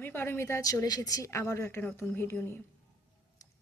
আমি পারমিতা, চলে এসেছি আবারও একটা নতুন ভিডিও নিয়ে।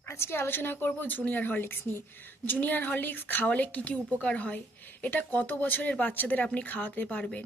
আজকে আলোচনা করব জুনিয়র হরলিক্স নিয়ে। জুনিয়র হরলিক্স খাওয়ালে কি কি উপকার হয়? এটা কত বছরের বাচ্চাদের আপনি খাওয়াতে পারবেন?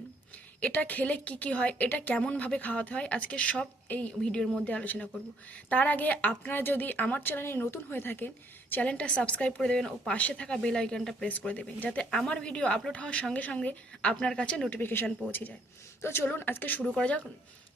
এটা খেলে কি কি হয়, এটা কেমনভাবে খাওয়াতে হয়, আজকে সব এই ভিডিওর মধ্যে আলোচনা করব। তার আগে আপনারা যদি আমার চ্যানেলে নতুন হয়ে থাকেন, চ্যানেলটা সাবস্ক্রাইব করে দেবেন ও পাশে থাকা বেল আইকনটা প্রেস করে দেবেন, যাতে আমার ভিডিও আপলোড হওয়ার সঙ্গে সঙ্গে আপনার কাছে নোটিফিকেশান পৌঁছে যায়। তো চলুন আজকে শুরু করা যাক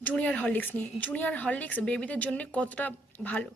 জুনিয়র হরলিক্স নিয়ে। জুনিয়র হরলিক্স বেবিদের জন্য কতটা ভালো?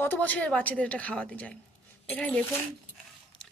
কত বছরের বাচ্চাদের এটা খাওয়াতে যায়? এখানে দেখুন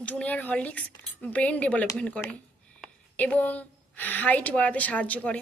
জুনিয়র হরলিক্স ব্রেন ডেভেলপমেন্ট করে এবং হাইট বাড়াতে সাহায্য করে,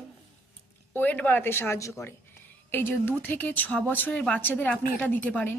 ওয়েট বাড়াতে সাহায্য করে। এই যে দু থেকে ছ বছরের বাচ্চাদের আপনি এটা দিতে পারেন,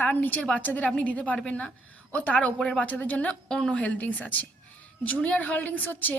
তার নিচের বাচ্চাদের আপনি দিতে পারবেন না, ও তার ওপরের বাচ্চাদের জন্য অন্য হেলথ ড্রিঙ্কস আছে। জুনিয়র হেলথ হচ্ছে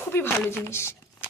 খুবই ভালো জিনিস।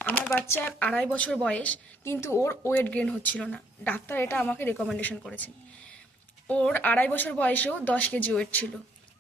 আমার বাচ্চার আড়াই বছর বয়স, কিন্তু ওর ওয়েট গেইন হচ্ছিল না। ডাক্তার এটা আমাকে রেকমেন্ডেশন করেছেন। ওর আড়াই বছর বয়সেও দশ কেজি ওয়েট ছিল।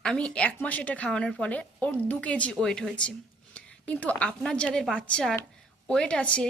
আমি এক মাস এটা খাওয়ানোর ফলে ওর দু কেজি ওয়েট হয়েছে। কিন্তু আপনার যাদের বাচ্চার ওয়েট আছে,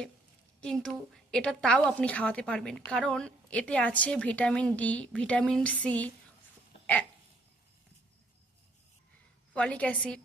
কিন্তু এটা তাও আপনি খাওয়াতে পারবেন। কারণ এতে আছে vitamin D, vitamin C folic acid,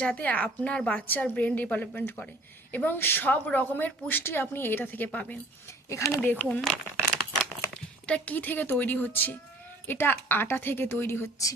যাতে আপনার বাচ্চার ব্রেন ডেভেলপমেন্ট করে। এবং সব রকমের পুষ্টি আপনি এটা থেকে পাবেন। এখানে দেখুন, এটা কি থেকে তৈরি হচ্ছে? এটা আটা থেকে তৈরি হচ্ছে।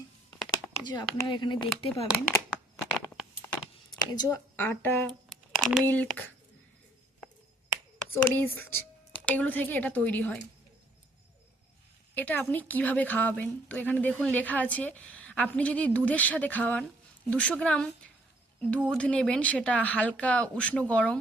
যে আপনারা এখানে দেখতে পাবেন এই যে আটা মিল্ক সরিষ এগুলো থেকে এটা তৈরি হয়। এটা আপনি কীভাবে খাওয়াবেন? তো এখানে দেখুন লেখা আছে, আপনি যদি দুধের সাথে খাওয়ান, দুশো গ্রাম দুধ নেবেন সেটা হালকা উষ্ণ গরম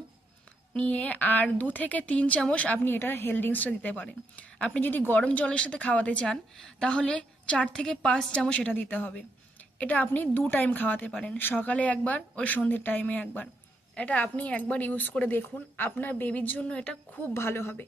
নিয়ে, আর দু থেকে তিন চামচ আপনি এটা ড্রিঙ্কসটা দিতে পারেন। আপনি যদি গরম জলের সাথে খাওয়াতে চান, তাহলে চার থেকে পাঁচ চামচ এটা দিতে হবে। এটা আপনি দু টাইম খাওয়াতে পারেন। সকালে একবার ও সন্ধ্যের টাইমে একবার। এটা আপনি একবার ইউজ করে দেখুন, আপনার বেবির জন্য এটা খুব ভালো হবে।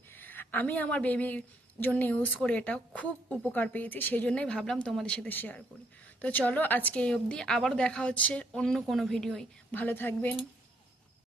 আমি আমার বেবির জন্য ইউজ করে এটা খুব উপকার পেয়েছি, সেই জন্যই ভাবলাম তোমাদের সাথে শেয়ার করি। তো চলো আজকে এই অবধি আবার দেখা হচ্ছে অন্য কোনো ভিডিওই ভালো থাকবেন।